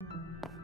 you